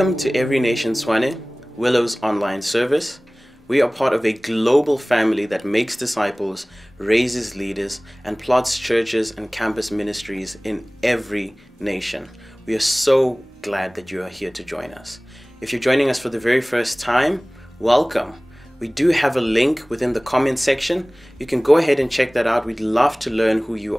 Welcome to Every Nation Tshwane, Willow's online service. We are part of a global family that makes disciples, raises leaders, and plots churches and campus ministries in every nation. We are so glad that you are here to join us. If you're joining us for the very first time, welcome. We do have a link within the comment section. You can go ahead and check that out. We'd love to learn who you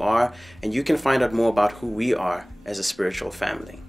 are, and you can find out more about who we are as a spiritual family.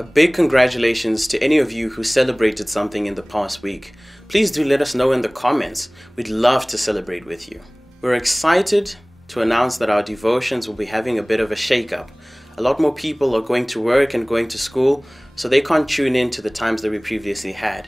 A big congratulations to any of you who celebrated something in the past week. Please do let us know in the comments. We'd love to celebrate with you. We're excited to announce that our devotions will be having a bit of a shake-up. A lot more people are going to work and going to school, so they can't tune in to the times that we previously had.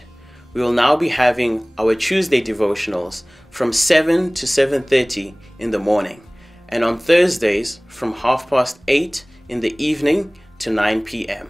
We will now be having our Tuesday devotionals from 7 to 7:30 in the morning, and on Thursdays from half past 8 in the evening to 9 p.m.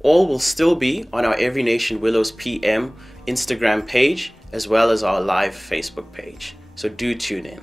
All will still be on our Every Nation Willows PM Instagram page as well as our live Facebook page. So do tune in.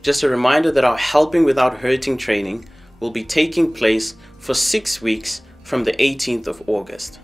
Just a reminder that our Helping Without Hurting training will be taking place for six weeks from the 18th of August.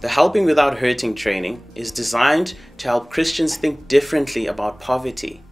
The Helping Without Hurting training is designed to help Christians think differently about poverty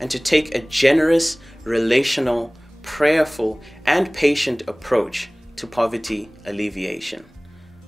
and to take a generous, relational, prayerful, and patient approach to poverty alleviation.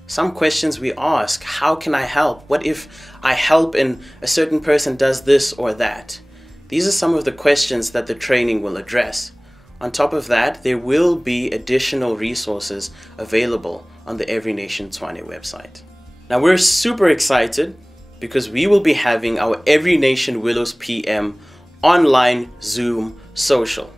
Some questions we ask how can I help? What if I help and a certain person does this or that? These are some of the questions that the training will address. On top of that, there will be additional resources available on the Every Nation Tshwane website. Now, we're super excited because we will be having our Every Nation Willows PM online Zoom social.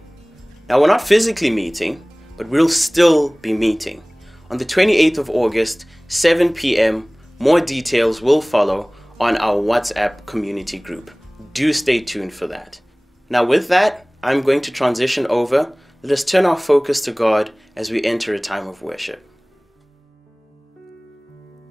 Now, we're not physically meeting, but we'll still be meeting. On the 28th of August, 7 p.m., more details will follow on our WhatsApp community group. Do stay tuned for that. Now, with that, I'm going to transition over. Let us turn our focus to God as we enter a time of worship.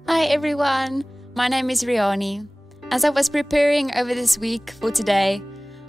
Hi everyone, my name is Riani. As I was preparing over this week for today,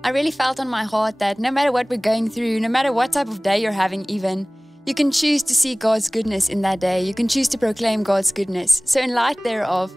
I really felt on my heart that no matter what we're going through, no matter what type of day you're having, even, you can choose to see God's goodness in that day. You can choose to proclaim God's goodness. So, in light thereof,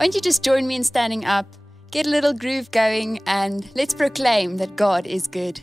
won't you just join me in standing up, get a little groove going, and let's proclaim that God is good.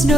Yes,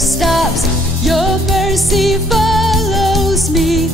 stops. Your mercy follows me.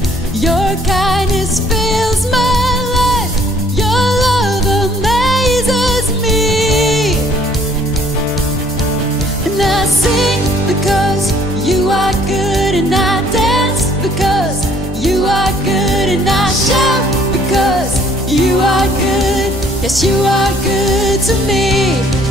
This you are good to dark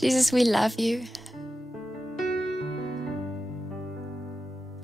Jesus, we love you.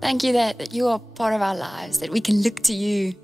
Thank you that, that you are part of our lives, that we can look to you.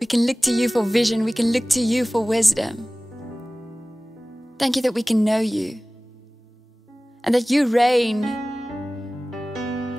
We can look to you for vision, we can look to you for wisdom. Thank you that we can know you and that you reign.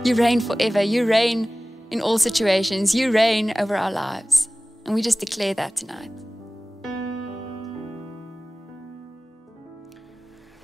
You reign forever. You reign in all situations. You reign over our lives. And we just declare that tonight.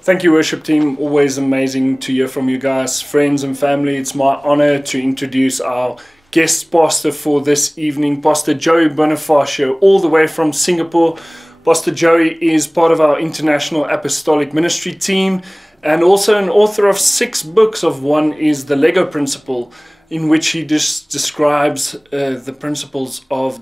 Thank you, worship team. Always amazing to hear from you guys, friends and family. It's my honor to introduce our guest pastor for this evening, Pastor Joey Bonifacio, all the way from Singapore. Pastor Joey is part of our international apostolic ministry team and also an author of six books. Of one is the Lego Principle, in which he just describes uh, the principles of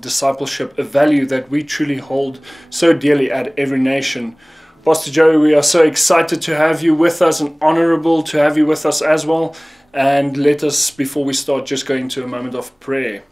discipleship, a value that we truly hold so dearly at every nation. Pastor Joey, we are so excited to have you with us and honorable to have you with us as well. And let us, before we start, just go into a moment of prayer.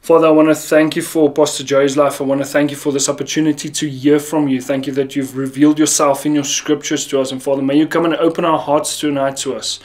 Father, I want to thank you for Pastor Joey's life. I want to thank you for this opportunity to hear from you. Thank you that you've revealed yourself in your scriptures to us. And Father, may you come and open our hearts tonight to us.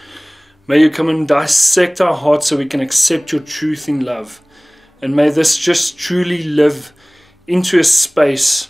May you come and dissect our hearts so we can accept your truth in love. And may this just truly live into a space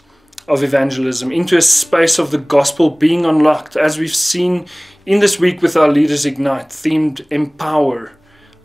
of evangelism, into a space of the gospel being unlocked, as we've seen in this week with our Leaders Ignite, themed Empower,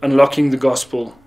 unlocking the gospel.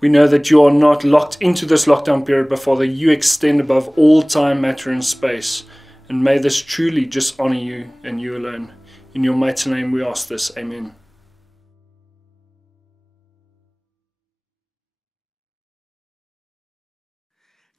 We know that you are not locked into this lockdown period, but Father, you extend above all time, matter, and space. And may this truly just honor you and you alone. In your mighty name we ask this. Amen.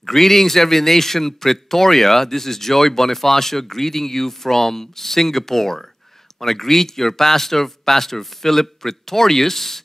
Greetings, every nation, Pretoria. This is Joey Bonifacio greeting you from Singapore. I want to greet your pastor, Pastor Philip Pretorius.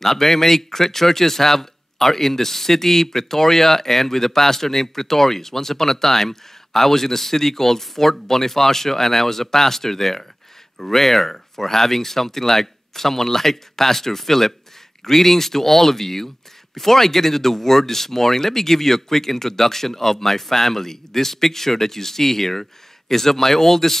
Not very many churches have are in the city Pretoria and with a pastor named Pretorius. Once upon a time, I was in a city called Fort Bonifacio and I was a pastor there. Rare for having something like someone like Pastor Philip. Greetings to all of you. Before I get into the word this morning, let me give you a quick introduction of my family. This picture that you see here is of my oldest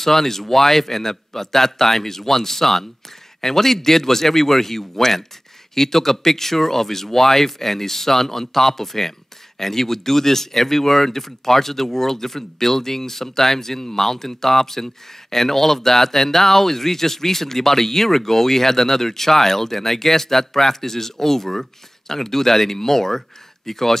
son, his wife, and at, at that time, his one son. And what he did was everywhere he went, he took a picture of his wife and his son on top of him. And he would do this everywhere in different parts of the world, different buildings, sometimes in mountaintops and, and all of that. And now, just recently, about a year ago, he had another child. And I guess that practice is over. Not going to do that anymore because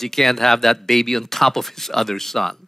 he can't have that baby on top of his other son.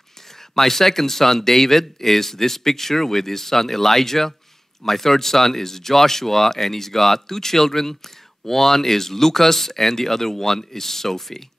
My second son, David, is this picture with his son Elijah. My third son is Joshua, and he's got two children. One is Lucas, and the other one is Sophie.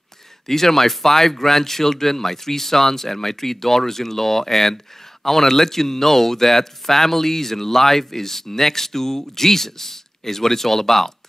These are my five grandchildren, my three sons, and my three daughters in law. And I want to let you know that families and life is next to Jesus, is what it's all about.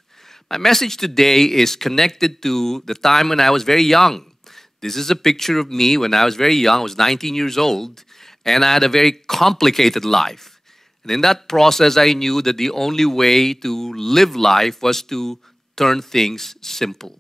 My message today is connected to the time when I was very young. This is a picture of me when I was very young. I was 19 years old, and I had a very complicated life. And in that process, I knew that the only way to live life was to turn things simple.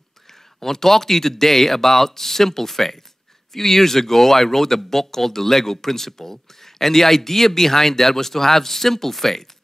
I want to talk to you today about simple faith. A few years ago, I wrote a book called The Lego Principle, and the idea behind that was to have simple faith.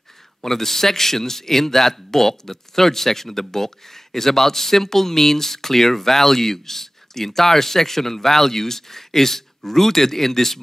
One of the sections in that book, the third section of the book, is about simple means clear values. The entire section on values is rooted in this,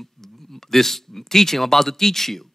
this teaching I'm about to teach you.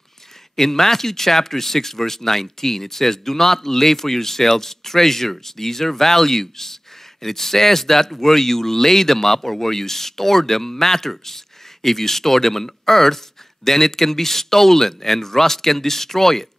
In Matthew chapter 6, verse 19, it says, Do not lay for yourselves treasures. These are values. And it says that where you lay them up or where you store them matters. If you store them on earth, then it can be stolen and rust can destroy it.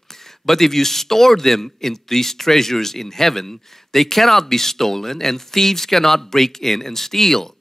But if you store them in these treasures in heaven, they cannot be stolen and thieves cannot break in and steal.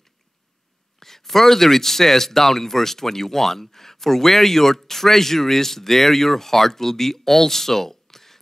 Further, it says down in verse 21 For where your treasure is, there your heart will be also.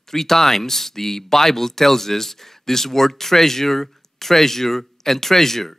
Three times the Bible tells us this word treasure, treasure, and treasure.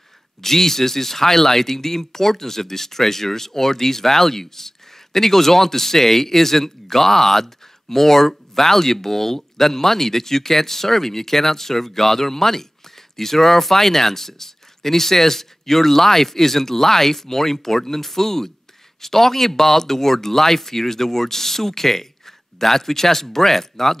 Jesus is highlighting the importance of these treasures or these values. Then he goes on to say, Isn't God more valuable than money that you can't serve him? You cannot serve God or money. These are our finances. Then he says, Your life isn't life more important than food. He's talking about the word life here is the word suke, that which has breath, not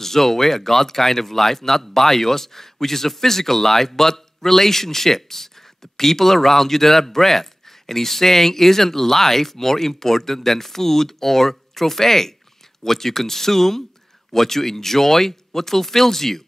zoe, a God kind of life, not bios, which is a physical life, but relationships, the people around you that have breath. And he's saying, Isn't life more important than food or trophy? What you consume, what you enjoy, what fulfills you.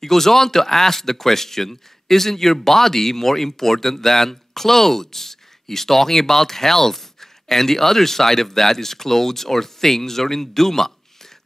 He goes on to ask the question Isn't your body more important than clothes? He's talking about health. And the other side of that is clothes or things or induma.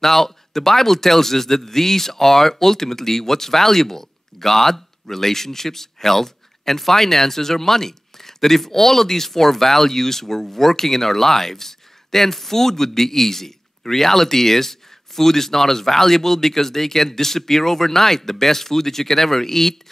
Now, the Bible tells us that these are ultimately what's valuable God, relationships, health, and finances or money. That if all of these four values were working in our lives, then food would be easy. Reality is, food is not as valuable because they can disappear overnight. The best food that you can ever eat,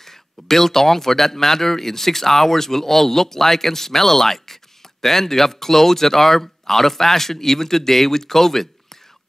biltong for that matter, in six hours will all look like and smell alike. Then you have clothes that are out of fashion even today with COVID.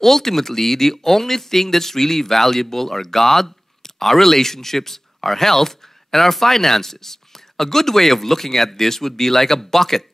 Ultimately, the only thing that's really valuable are God, our relationships, our health, and our finances. A good way of looking at this would be like a bucket,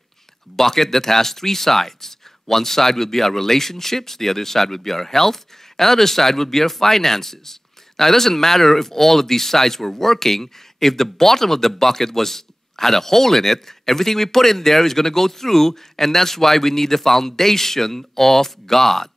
a bucket that has three sides. One side would be our relationships, the other side would be our health, and the other side would be our finances. Now, it doesn't matter if all of these sides were working, if the bottom of the bucket was had a hole in it, everything we put in there is going to go through, and that's why we need the foundation of God.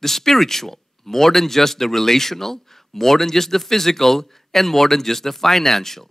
The spiritual, more than just the relational, more than just the physical, and more than just the financial.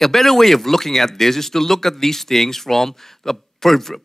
A better way of looking at this is to look at these things from the per-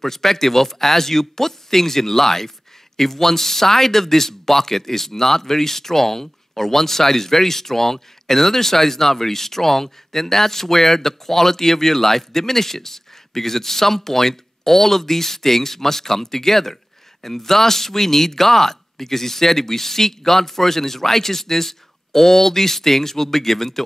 perspective of as you put things in life, if one side of this bucket is not very strong, or one side is very strong and another side is not very strong, then that's where the quality of your life diminishes. Because at some point, all of these things must come together. And thus, we need God. Because He said, if we seek God first and His righteousness, all these things will be given to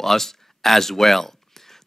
us as well.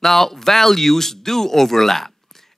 Now, values do overlap.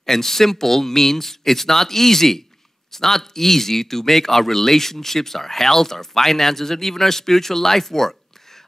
And simple means it's not easy. It's not easy to make our relationships, our health, our finances, and even our spiritual life work.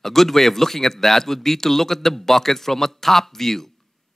A good way of looking at that would be to look at the bucket from a top view.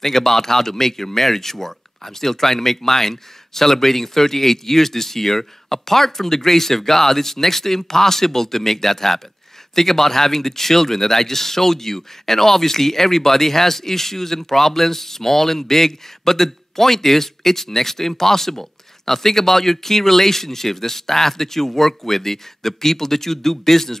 Think about how to make your marriage work. I'm still trying to make mine, celebrating 38 years this year. Apart from the grace of God, it's next to impossible to make that happen. Think about having the children that I just showed you. And obviously, everybody has issues and problems, small and big. But the point is, it's next to impossible. Now, think about your key relationships, the staff that you work with, the, the people that you do business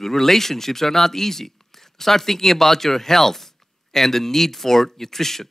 with. Relationships are not easy. Start thinking about your health and the need for nutrition,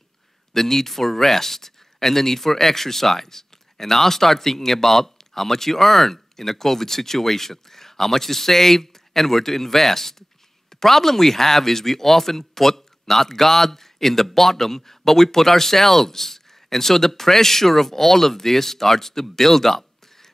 the need for rest, and the need for exercise. And now start thinking about how much you earn in a COVID situation, how much to save, and where to invest. The problem we have is we often put not God in the bottom, but we put ourselves. And so the pressure of all of this starts to build up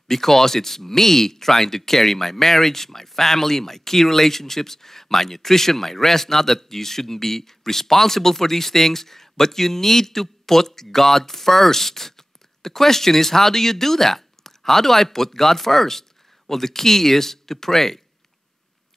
because it's me trying to carry my marriage, my family, my key relationships, my nutrition, my rest. Not that you shouldn't be responsible for these things, but you need to put God first. The question is, how do you do that? How do I put God first? Well, the key is to pray.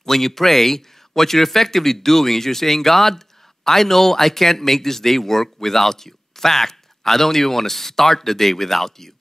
When you pray, what you're effectively doing is you're saying, God, I know I can't make this day work without you. Fact, I don't even want to start the day without you.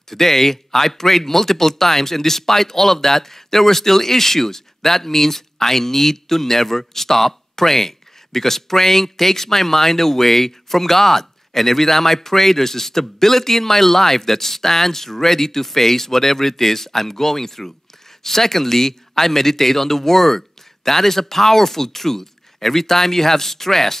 Today, I prayed multiple times, and despite all of that, there were still issues. That means I need to never stop praying because praying takes my mind away from God. And every time I pray, there's a stability in my life that stands ready to face whatever it is I'm going through. Secondly, I meditate on the Word. That is a powerful truth. Every time you have stress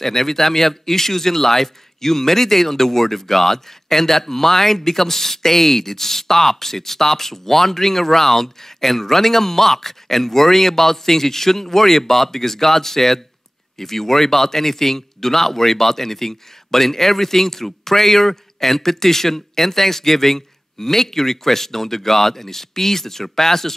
and every time you have issues in life, you meditate on the Word of God, and that mind becomes stayed. It stops. It stops wandering around and running amok and worrying about things it shouldn't worry about because God said, if you worry about anything, do not worry about anything, but in everything through prayer and petition and thanksgiving. Make your requests known to God, and His peace that surpasses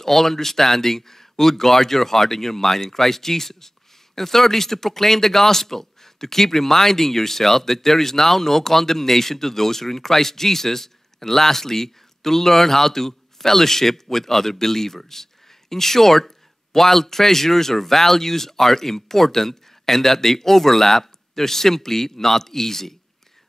all understanding will guard your heart and your mind in Christ Jesus. And thirdly, is to proclaim the gospel, to keep reminding yourself that there is now no condemnation to those who are in Christ Jesus. And lastly, to learn how to fellowship with other believers. In short, while treasures or values are important and that they overlap, they're simply not easy.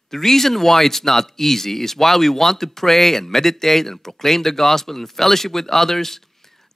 The reason why it's not easy is while we want to pray and meditate and proclaim the gospel and fellowship with others,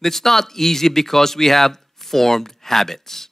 it's not easy because we have formed habits.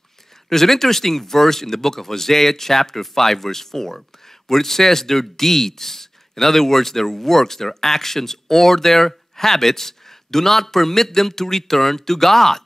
There's an interesting verse in the book of Hosea, chapter 5, verse 4, where it says their deeds, in other words, their works, their actions, or their habits, do not permit them to return to God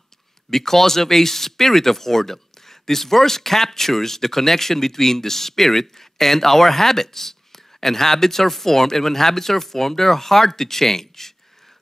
because of a spirit of whoredom. This verse captures the connection between the spirit and our habits. And habits are formed, and when habits are formed, they're hard to change.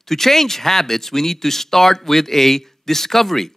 To change habits, we need to start with a discovery.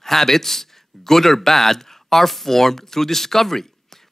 Habits good or bad, are formed through discovery.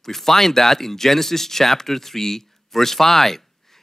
We find that in Genesis chapter 3, verse 5.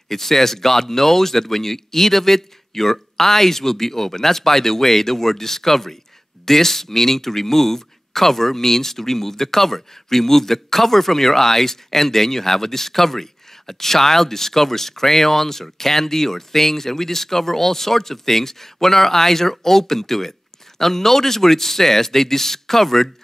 It says, God knows that when you eat of it, your eyes will be open. That's, by the way, the word discovery. This meaning to remove, cover means to remove the cover. Remove the cover from your eyes, and then you have a discovery. A child discovers crayons or candy or things, and we discover all sorts of things when our eyes are open to it. Now, notice where it says they discovered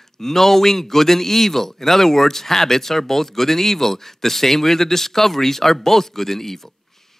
knowing good and evil. In other words, habits are both good and evil, the same way the discoveries are both good and evil.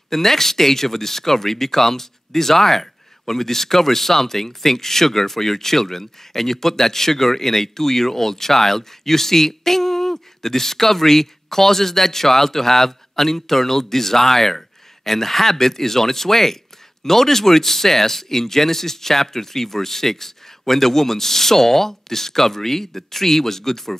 The next stage of a discovery becomes desire. When we discover something, think sugar for your children, and you put that sugar in a two year old child, you see, ding, the discovery causes that child to have an internal desire, and habit is on its way. Notice where it says in Genesis chapter 3, verse 6, when the woman saw discovery, the tree was good for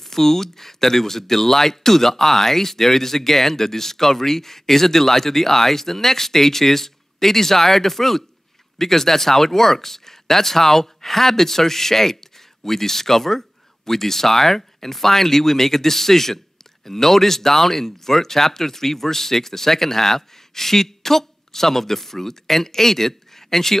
food, that it was a delight to the eyes. There it is again, the discovery is a delight to the eyes. The next stage is they desire the fruit because that's how it works. That's how habits are shaped. We discover, we desire, and finally we make a decision. And notice down in chapter 3, verse 6, the second half, she took some of the fruit and ate it, and she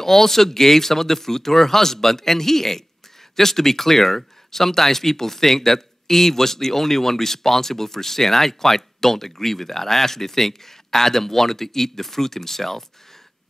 also gave some of the fruit to her husband, and he ate. Just to be clear, sometimes people think that Eve was the only one responsible for sin. I quite don't agree with that. I actually think Adam wanted to eat the fruit himself.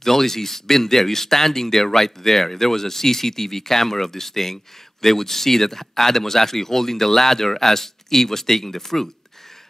Notice he's been there, he's standing there right there. If there was a CCTV camera of this thing, they would see that Adam was actually holding the ladder as Eve was taking the fruit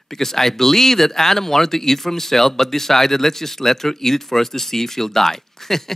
because I believe that Adam wanted to eat for himself, but decided, let's just let her eat it first to see if she'll die.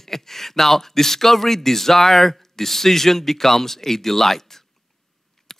now, discovery, desire, decision becomes a delight.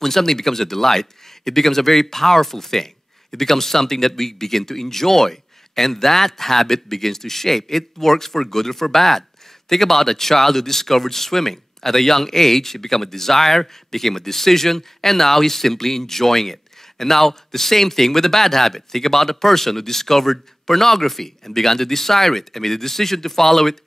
When something becomes a delight, it becomes a very powerful thing. It becomes something that we begin to enjoy. And that habit begins to shape. It works for good or for bad. Think about a child who discovered swimming. At a young age, it became a desire, became a decision, and now he's simply enjoying it. And now, the same thing with a bad habit. Think about a person who discovered pornography and began to desire it and made a decision to follow it,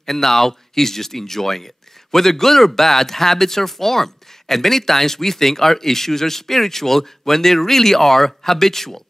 and now he's just enjoying it. Whether good or bad, habits are formed. And many times we think our issues are spiritual when they really are habitual.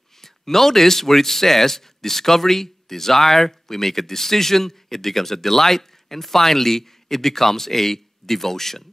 Notice where it says discovery, desire, we make a decision, it becomes a delight, and finally, it becomes a devotion.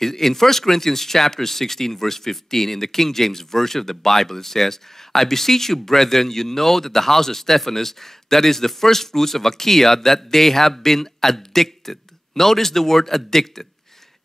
In 1 Corinthians chapter 16, verse 15, in the King James Version of the Bible, it says, I beseech you, brethren, you know that the house of Stephanas, that is the first fruits of Achaia, that they have been addicted. Notice the word addicted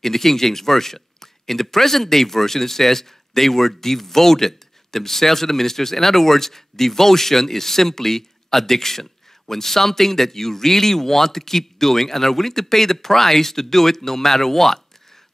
in the King James Version. In the present day version, it says they were devoted themselves to the ministers. In other words, devotion is simply addiction. When something that you really want to keep doing and are willing to pay the price to do it no matter what.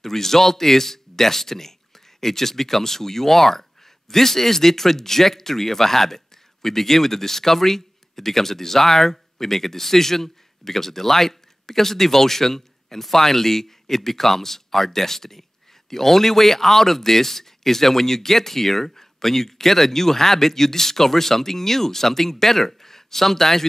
The result is destiny. It just becomes who you are. This is the trajectory of a habit. We begin with the discovery, it becomes a desire, we make a decision, it becomes a delight, becomes a devotion, and finally, it becomes our destiny. The only way out of this is that when you get here, when you get a new habit, you discover something new, something better, Sometimes we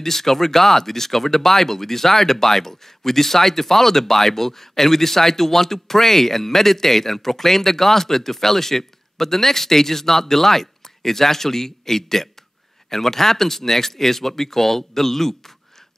discover God, we discover the Bible, we desire the Bible, we decide to follow the Bible, and we decide to want to pray and meditate and proclaim the gospel to fellowship. But the next stage is not delight, it's actually a dip. And what happens next is what we call the loop.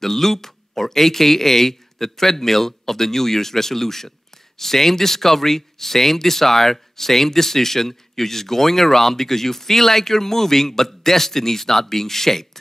the loop, or AKA the treadmill of the New Year's resolution. Same discovery, same desire, same decision. You're just going around because you feel like you're moving, but destiny is not being shaped.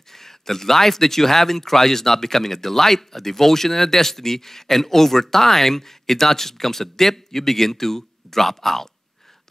The life that you have in Christ is not becoming a delight, a devotion, and a destiny. And over time, it not just becomes a dip, you begin to drop out.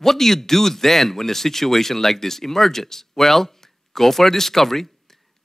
What do you do then when a situation like this emerges? Well, go for a discovery,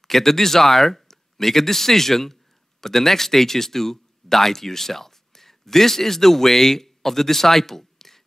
get the desire, make a decision, but the next stage is to die to yourself. This is the way of the disciple.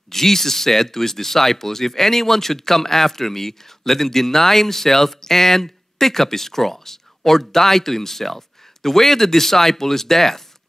Jesus said to his disciples, If anyone should come after me, let him deny himself and pick up his cross or die to himself. The way of the disciple is death,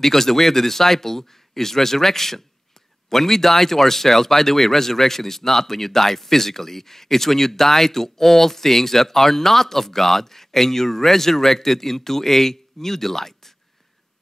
because the way of the disciple is resurrection. When we die to ourselves, by the way, resurrection is not when you die physically, it's when you die to all things that are not of God and you're resurrected into a new delight.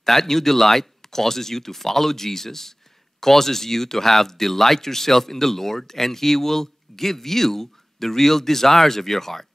That new delight causes you to follow Jesus, causes you to have delight yourself in the Lord, and He will give you the real desires of your heart.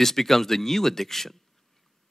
This becomes the new addiction,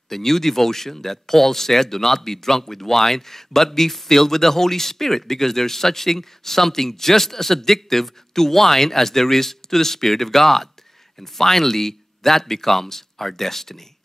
the new devotion that Paul said, do not be drunk with wine, but be filled with the Holy Spirit, because there's such thing, something just as addictive to wine as there is to the Spirit of God. And finally, that becomes our destiny.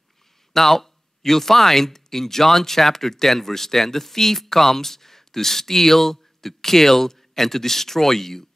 Now, you'll find in John chapter 10, verse 10, the thief comes to steal, to kill, and to destroy you.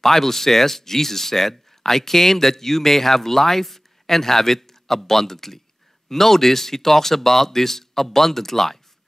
Bible says, Jesus said, I came that you may have life and have it abundantly. Notice he talks about this abundant life.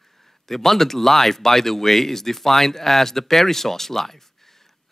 The abundant life, by the way, is defined as the perissos life.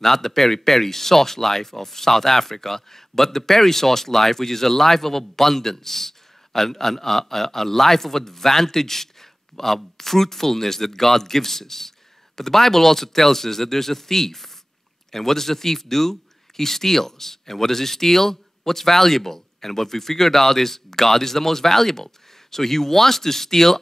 Not the peri peri sauce life of South Africa, but the perissos life, which is a life of abundance, an, an, a, a life of advantaged uh, fruitfulness that God gives us. But the Bible also tells us that there's a thief. And what does the thief do? He steals. And what does he steal? What's valuable? And what we figured out is God is the most valuable. So he wants to steal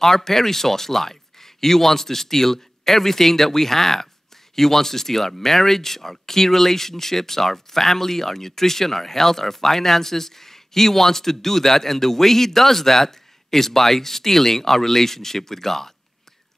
our perissos life. He wants to steal everything that we have. He wants to steal our marriage, our key relationships, our family, our nutrition, our health, our finances. He wants to do that. And the way he does that is by stealing our relationship with God.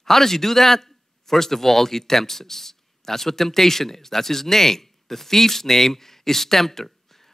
How does he do that? First of all, he tempts us. That's what temptation is. That's his name. The thief's name is tempter.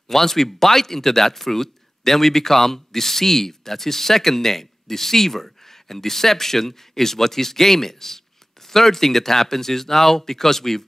Once we bite into that fruit, then we become deceived. That's his second name, deceiver. And deception is what his game is. The third thing that happens is now, because we've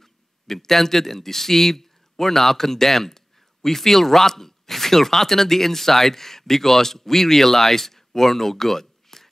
been tempted and deceived, we're now condemned. We feel rotten. We feel rotten on the inside because we realize we're no good.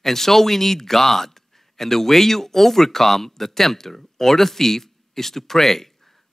And so we need God. And the way you overcome the tempter or the thief is to pray.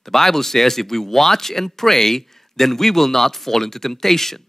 The Bible says if we watch and pray, then we will not fall into temptation.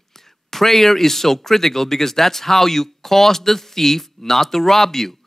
Prayer is so critical because that's how you cause the thief not to rob you.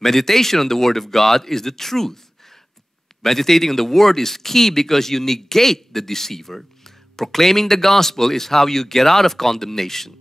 Meditation on the Word of God is the truth. Meditating on the Word is key because you negate the deceiver. Proclaiming the gospel is how you get out of condemnation.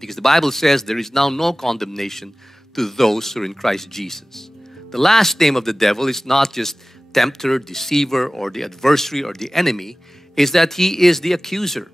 Because the Bible says there is now no condemnation to those who are in Christ Jesus. The last name of the devil is not just tempter, deceiver, or the adversary or the enemy, is that he is the accuser.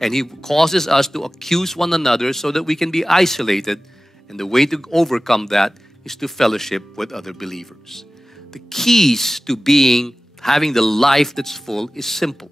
And he causes us to accuse one another so that we can be isolated. And the way to overcome that is to fellowship with other believers. The keys to being, having the life that's full is simple.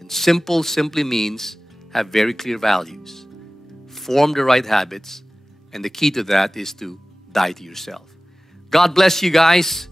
And simple simply means have very clear values, form the right habits, and the key to that is to die to yourself. God bless you guys.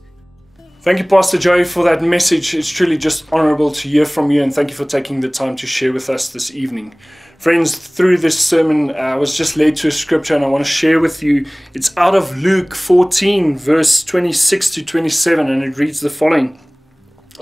Thank you, Pastor Joey, for that message. It's truly just honorable to hear from you, and thank you for taking the time to share with us this evening. Friends, through this sermon, uh, I was just led to a scripture, and I want to share with you. It's out of Luke 14, verse 26 to 27, and it reads the following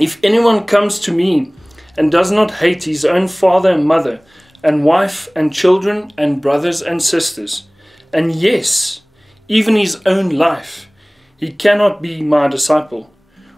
If anyone comes to me and does not hate his own father and mother, and wife and children, and brothers and sisters, and yes, even his own life, he cannot be my disciple.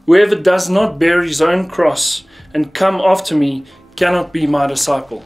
Whoever does not bear his own cross and come after me cannot be my disciple.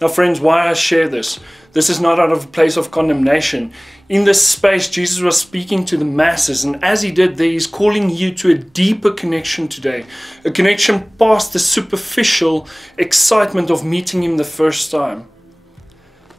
Now, friends, why I share this? This is not out of a place of condemnation. In this space, Jesus was speaking to the masses, and as he did there, he's calling you to a deeper connection today. A connection past the superficial excitement of meeting him the first time.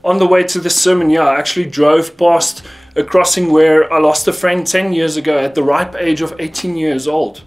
On the way to the sermon, yeah, I actually drove past a crossing where I lost a friend 10 years ago at the ripe age of 18 years old.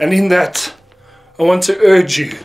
And in that, I want to urge you.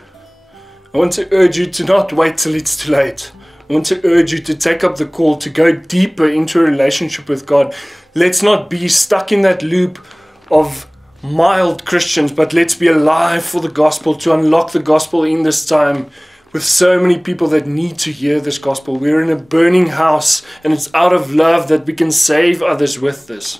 I want to urge you to not wait till it's too late. I want to urge you to take up the call to go deeper into a relationship with God. Let's not be stuck in that loop of mild Christians, but let's be alive for the gospel to unlock the gospel in this time with so many people that need to hear this gospel. We're in a burning house, and it's out of love that we can save others with this.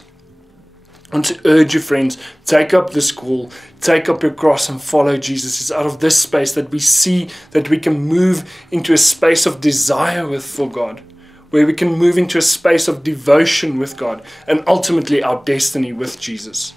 I want to urge you, friends, take up this call, take up your cross, and follow Jesus. It's out of this space that we see that we can move into a space of desire with for God, where we can move into a space of devotion with God, and ultimately our destiny with Jesus.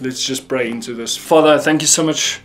Let's just pray into this. Father, thank you so much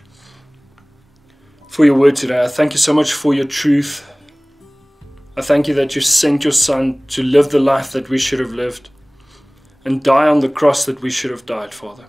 for your word today. I thank you so much for your truth. I thank you that you sent your Son to live the life that we should have lived and die on the cross that we should have died, Father.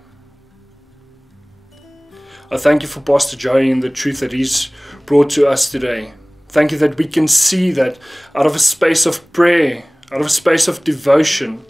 I thank you for Pastor Joey and the truth that he's brought to us today. Thank you that we can see that out of a space of prayer, out of a space of devotion,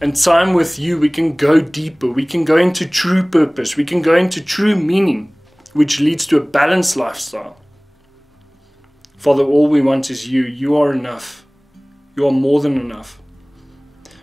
and time with you, we can go deeper. We can go into true purpose. We can go into true meaning, which leads to a balanced lifestyle. Father, all we want is you. You are enough. You are more than enough.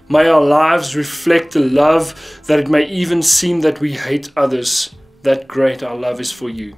May our lives reflect the love that it may even seem that we hate others. That great our love is for you.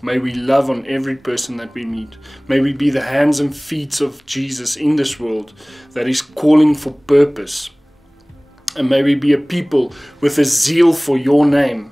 May we love on every person that we meet. May we be the hands and feet of Jesus in this world that is calling for purpose. And may we be a people with a zeal for your name,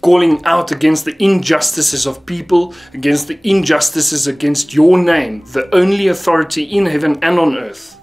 calling out against the injustices of people, against the injustices against your name, the only authority in heaven and on earth.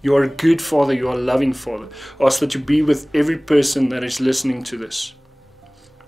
You are a good father, you are a loving father. Ask that you be with every person that is listening to this,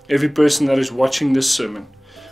every person that is watching this sermon.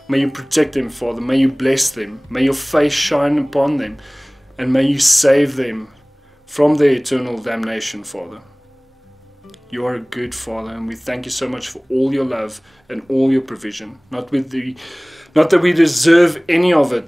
May you protect them, Father. May you bless them. May your face shine upon them. And may you save them from their eternal damnation, Father. You are a good Father, and we thank you so much for all your love and all your provision. Not with the not that we deserve any of it,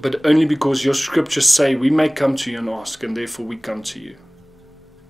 but only because your scriptures say we may come to you and ask, and therefore we come to you.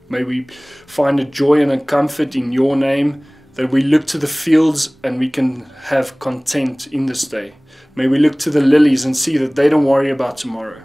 May we find a joy and a comfort in your name, that we look to the fields and we can have content in this day. May we look to the lilies and see that they don't worry about tomorrow,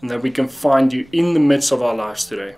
and that we can find you in the midst of our lives today.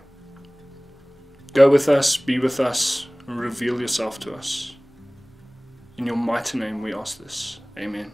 Go with us, be with us, and reveal yourself to us. In your mighty name we ask this. Amen.